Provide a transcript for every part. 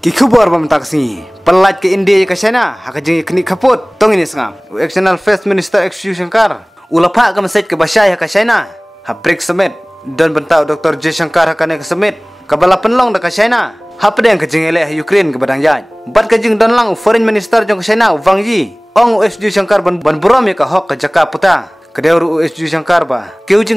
Ki khubor bam taksi. Pelat ke India ke China, hak jeng kini kaput. Tong ini sengam. External Affairs Minister XU Shankar. Ulapa ke mesej ke Basyai ke China. Ha break summit. Dan bentau Dr. J Shankar hakane ke summit. Kabala penlong ke China. Ha pedang ke jeng eleh Ukraine ke badang jaj. Bat ke jeng dan lang Foreign Minister jong China Wang Yi. Ong XU Shankar ban ban buram ya ke hok ke Jakarta. Kedeu XU Shankar ba. Ke ujung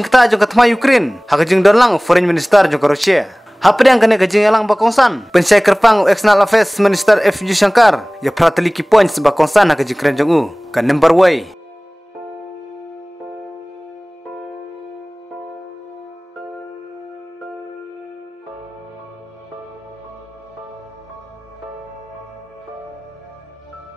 kata jong ke tma Ukraine. Hak jeng dan lang Foreign Minister jong Rusia. Apa yang kena kerja yang bakongsan? Pensai kerpang External Affairs Minister FJ Shankar ya prateli ki points bakongsan nak kerja keren jongu. Kan number way.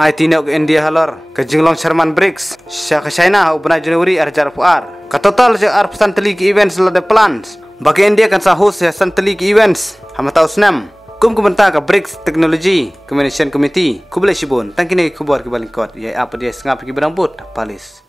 Ai tinok India halor. Ke jinglong Sherman Briggs. Sya ke China u Januari ar jar puar ka total je ar pesan teli ke events la de plans. Bagi India kan sa host ya san teli ke events. Hama tau snam kum kum benta ka Briggs Technology Communication Committee. Kubule shibun tangkini kubar ke balingkot ya apa dia sengap ke berambut? Palis